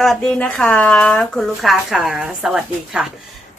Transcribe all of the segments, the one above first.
สวัสดีนะคะ คุณลูกค้าค่ะ สวัสดีค่ะ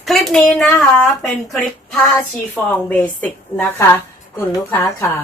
คลิปนี้นะคะเป็นคลิปผ้าชีฟองเบสิกนะคะ คุณลูกค้าค่ะ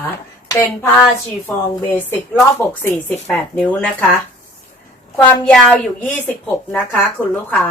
เป็นผ้าชีฟองเบสิกรอบอก 48 นิ้วนะคะ ความยาวอยู่ 26 นะคะ คุณลูกค้า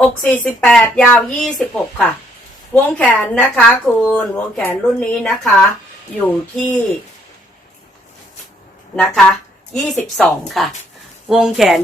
อก 48 ยาว 26 ค่ะ วงแขนนะคะคุณวงแขนรุ่นนี้นะคะ อยู่ที่นะคะ 22 ค่ะ วงแขน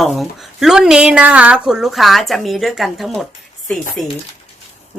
22 รุ่นนี้นะคะ คุณลูกค้าจะมีด้วยกันทั้งหมด 4 สี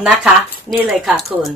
นะคะ นี่เลยค่ะคุณ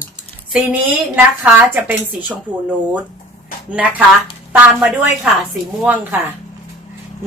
สีนี้นะคะจะเป็นสีชมพูนูดนะคะ ตามมาด้วยค่ะ สีม่วงค่ะ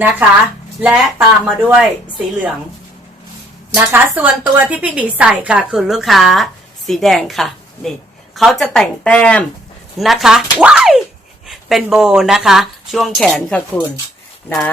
นะคะ และตามมาด้วยสีเหลืองนะคะ ส่วนตัวที่พี่บีใส่ค่ะ คุณลูกค้า สีแดงค่ะนี่เขาจะแต่งแต้มนะคะว้ายเป็นโบนะคะ ช่วงแขนค่ะคุณนะ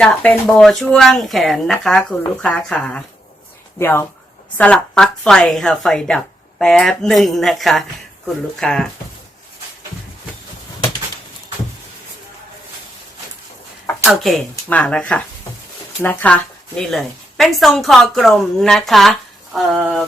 จะเป็นโบช่วงแขนนะคะ คุณลูกค้าขาเดี๋ยวสลับปลั๊กไฟค่ะ ไฟดับแป๊บหนึ่งนะคะ คุณลูกค้า โอเค มาแล้วค่ะ นะคะ นี่เลย เป็นทรงคอกลมนะคะ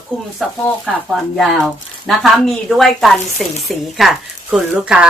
คุมสะโพกค่ะความยาวนะคะ มีด้วยกันสีสีค่ะ คุณลูกค้า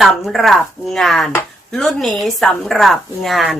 สำหรับงาน รุ่นนี้สำหรับงาน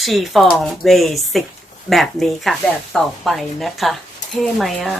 ชีฟองเบสิกแบบนี้ค่ะ แบบต่อไปนะคะ เท่ไหมอะ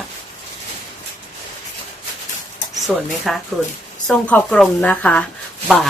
สวยไหมคะคุณทรงคอกลมนะคะ บ่า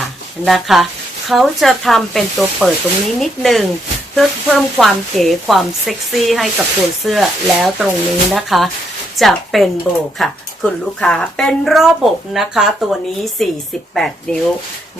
นะคะ เขาจะทำเป็นตัวเปิดตรงนี้นิดนึงเพื่อเพิ่มความเก๋ความเซ็กซี่ให้กับตัวเสื้อแล้วตรงนี้นะคะ จะเป็นโบค่ะ คุณลูกค้าเป็นรอบอกนะคะ ตัวนี้ 48 นิ้ว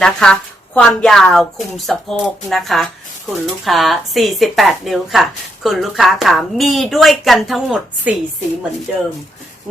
นะคะ ความยาวคุมสะโพกนะคะ คุณลูกค้า 48 นิ้วค่ะ คุณลูกค้าค่ะมีด้วยกันทั้งหมด 4 สีเหมือนเดิม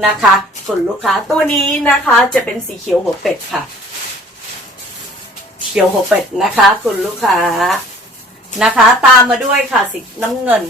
นะคะ คุณลูกค้าตัวนี้นะคะจะเป็นสีเขียวหัวเป็ดค่ะ เขียวหัวเป็ดนะคะ คุณลูกค้านะคะ ตามมาด้วยค่ะสีน้ำเงิน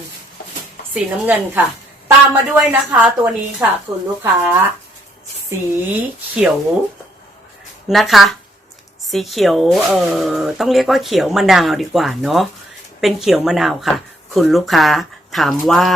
สีน้ำเงินค่ะ ตามมาด้วยนะคะ ตัวนี้ค่ะ คุณลูกค้า สีเขียวนะคะ สีเขียวเอ่อต้องเรียกว่าเขียวมะนาวดีกว่าเนาะเป็นเขียวมะนาวค่ะ คุณลูกค้าถามว่า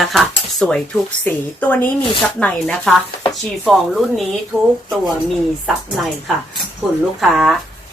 นะคะ สวยทุกสีตัวนี้มีซับในนะคะ ชีฟองรุ่นนี้ทุกตัวมีซับในค่ะ คุณลูกค้า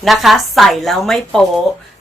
นะคะ ใส่แล้วไม่โป๊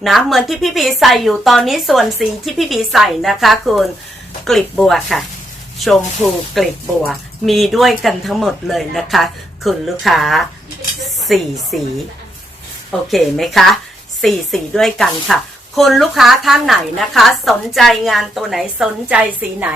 นะเหมือนที่พี่พีใส่อยู่ตอนนี้ส่วนสีที่พี่พีใส่นะคะ คุณกลีบบัวค่ะ ชมพูกลีบบัว มีด้วยกันทั้งหมดเลยนะคะ คุณลูกค้าสี่สี โอเคไหมคะสี่สีด้วยกันค่ะ คุณลูกค้าท่านไหนนะคะ สนใจงานตัวไหนสนใจสีไหน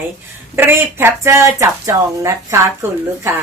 รีบแคปเจอร์จับจองนะคะ คุณลูกค้า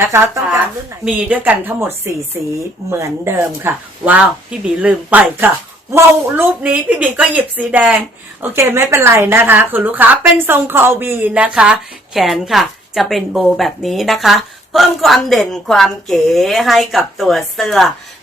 นะคะ ต้องการรุ่นไหนมีด้วยกันทั้งหมดสี่สีเหมือนเดิมค่ะ ว้าว พี่บีลืมไปค่ะว้าวรูปนี้พี่บีก็หยิบสีแดง โอเคไม่เป็นไรนะคะ คุณลูกค้าเป็นทรงคอวีนะคะ แขนค่ะ จะเป็นโบแบบนี้นะคะ เพิ่มความเด่นความเก๋ให้กับตัวเสื้อ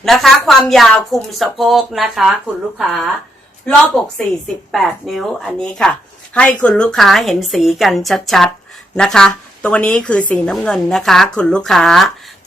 นะคะ ความยาวคุมสะโพกนะคะ คุณลูกค้ารอบอก 48 นิ้วอันนี้ค่ะ ให้คุณลูกค้าเห็นสีกันชัดๆนะคะ ตัวนี้คือสีน้ำเงินนะคะ คุณลูกค้า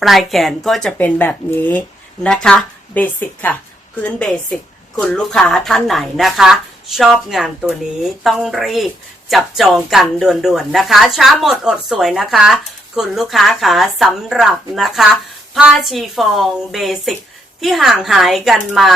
ปลายแขนก็จะเป็นแบบนี้นะคะเบสิกค่ะ พื้นเบสิกคุณลูกค้าท่านไหนนะคะ ชอบงานตัวนี้ต้องรีบจับจองกันด่วนๆนะคะ ช้าหมดอดสวยนะคะ คุณลูกค้าคะสำหรับนะคะ ผ้าชีฟองเบสิกที่ห่างหายกันมา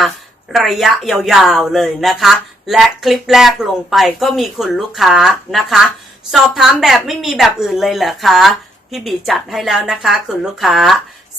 ระยะยาวๆเลยนะคะ และคลิปแรกลงไปก็มีคุณลูกค้านะคะ สอบถามแบบไม่มีแบบอื่นเลยเหรอคะ พี่บีจัดให้แล้วนะคะคุณลูกค้า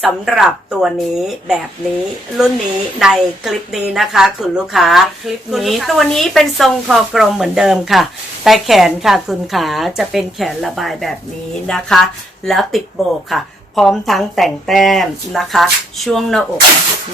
สำหรับตัวนี้แบบนี้รุ่นนี้ในคลิปนี้นะคะคุณลูกค้าคลิปนี้ตัวนี้เป็นทรงคอกลมเหมือนเดิมค่ะ แต่แขนค่ะคุณขาจะเป็นแขนระบายแบบนี้นะคะ แล้วติดโบว์ค่ะ พร้อมทั้งแต่งแต้มนะคะ ช่วงหน้าอก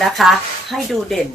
นะคะ ให้ดูเด่น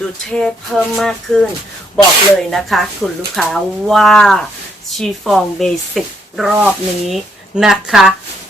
ดูเทพเพิ่มมากขึ้น บอกเลยนะคะ คุณลูกค้าว่าชีฟองเบสิกรอบนี้ นะคะ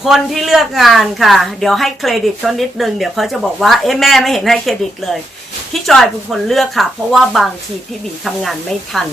คนที่เลือกงานค่ะ เดี๋ยวให้เครดิตเขานิดนึง เดี๋ยวเขาจะบอกว่าเอ๊ะแม่ไม่เห็นให้เครดิตเลย พี่จอยเป็นคนเลือกค่ะ เพราะว่าบางทีพี่บีทำงานไม่ทัน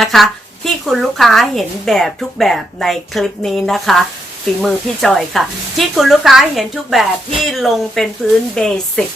นะคะ ที่คุณลูกค้าเห็นแบบทุกแบบในคลิปนี้นะคะฝีมือพี่จอยค่ะ ที่คุณลูกค้าเห็นทุกแบบที่ลงเป็นพื้นเบสิก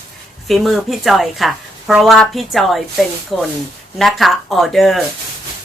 ฝีมือพี่จอยค่ะ เพราะว่าพี่จอยเป็นคนนะคะออเดอร์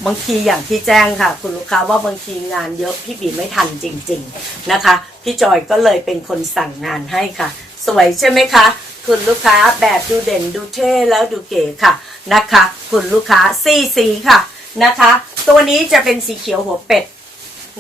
บางทีอย่างที่แจ้งค่ะ คุณลูกค้าว่าบางทีงานเยอะพี่บีไม่ทันจริง ๆนะคะ พี่จอยก็เลยเป็นคนสั่งงานให้ค่ะ สวยใช่ไหมคะ คุณลูกค้าแบบดูเด่นดูเท่แล้วดูเก๋ค่ะนะคะ คุณลูกค้าสีสีค่ะนะคะ ตัวนี้จะเป็นสีเขียวหัวเป็ด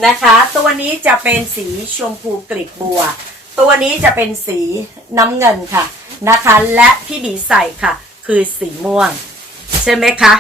นะคะ ตัวนี้จะเป็นสีชมพูกลีบบัว ตัวนี้จะเป็นสีน้ำเงินค่ะนะคะ และพี่บีใส่ค่ะ คือสีม่วง ใช่ไหมคะ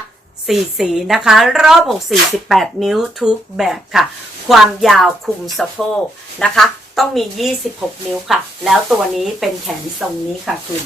สีสีนะคะ รอบอก48 นิ้วทุกแบบค่ะ ความยาวคุมสะโพกนะคะ ต้องมี 26 นิ้วค่ะ แล้วตัวนี้เป็นแขนทรงนี้ค่ะคุณ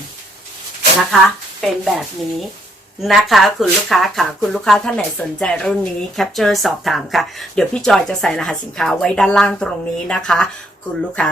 นะคะ เป็นแบบนี้นะคะคุณลูกค้าค่ะ คุณลูกค้าท่านไหนสนใจรุ่นนี้แคปเจอร์สอบถามค่ะ เดี๋ยวพี่จอยจะใส่รหัสสินค้าไว้ด้านล่างตรงนี้นะคะ คุณลูกค้า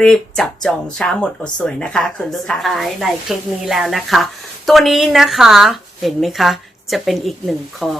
รีบๆจับจองช้าหมดอดสวยนะคะ คุณลูกค้าท้ายในคลิปนี้แล้วนะคะ ตัวนี้นะคะเห็นไหมคะ จะเป็นอีกหนึ่งคอ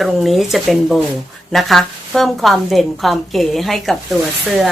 ตรงนี้จะเป็นโบนะคะ เพิ่มความเด่นความเก๋ให้กับตัวเสื้อ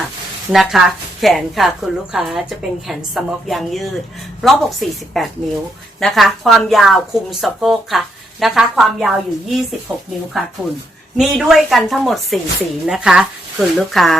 นะคะ แขนค่ะคุณลูกค้าจะเป็นแขนสม็อกยางยืดรอบอก48 นิ้วนะคะ ความยาวคุมสะโพกค่ะนะคะ ความยาวอยู่ 26 นิ้วค่ะคุณ มีด้วยกันทั้งหมด4สีนะคะ คุณลูกค้า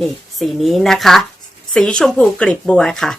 นี่สีนี้นะคะ สีชมพูกลีบบัวค่ะ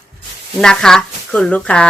นะคะ คุณลูกค้า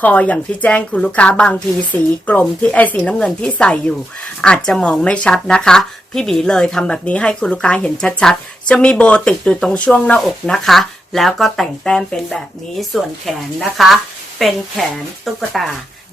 คออย่างที่แจ้งคุณลูกค้าบางทีสีกลมที่ไอสีน้ำเงินที่ใส่อยู่ อาจจะมองไม่ชัดนะคะ พี่บีเลยทำแบบนี้ให้คุณลูกค้าเห็นชัดๆ จะมีโบติดอยู่ตรงช่วงหน้าอกนะคะ แล้วก็แต่งแต้มเป็นแบบนี้ส่วนแขนนะคะ เป็นแขนตุ๊กตา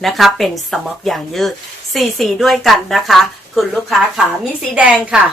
นะคะเป็นสม็อกอย่างยืดสีสีด้วยกันนะคะ คุณลูกค้าขามีสีแดงค่ะ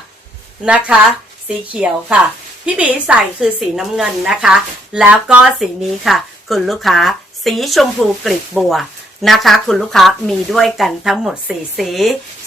นะคะ สีเขียวค่ะ พี่บีใส่คือสีน้ำเงินนะคะ แล้วก็สีนี้ค่ะ คุณลูกค้า สีชมพูกลีบบัวนะคะ คุณลูกค้ามีด้วยกันทั้งหมดสีสี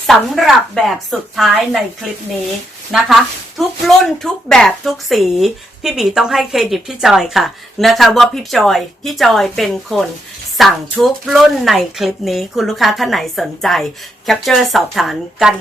สำหรับแบบสุดท้ายในคลิปนี้นะคะ ทุกรุ่นทุกแบบทุกสี พี่บีต้องให้เครดิตพี่จอยค่ะนะคะ ว่าพี่จอยพี่จอยเป็นคนสั่งทุกรุ่นในคลิปนี้ คุณลูกค้าท่านไหนสนใจแคปเจอร์สอบถามกัน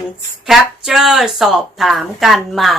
แคปเจอร์สอบถามกันมา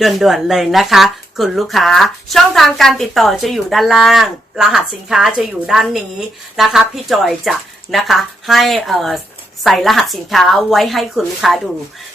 ด่วนๆเลยนะคะ คุณลูกค้าช่องทางการติดต่อจะอยู่ด้านล่าง รหัสสินค้าจะอยู่ด้านนี้นะคะ พี่จอยจะนะคะให้ใส่รหัสสินค้าไว้ให้คุณลูกค้าดู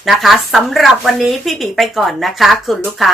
นะคะสำหรับวันนี้พี่บีไปก่อนนะคะ คุณลูกค้า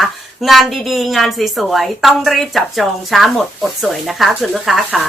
งานดีๆ งานสวยๆต้องรีบจับจองช้าหมดอดสวยนะคะ คุณลูกค้าค่ะ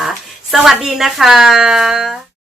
สวัสดีนะคะ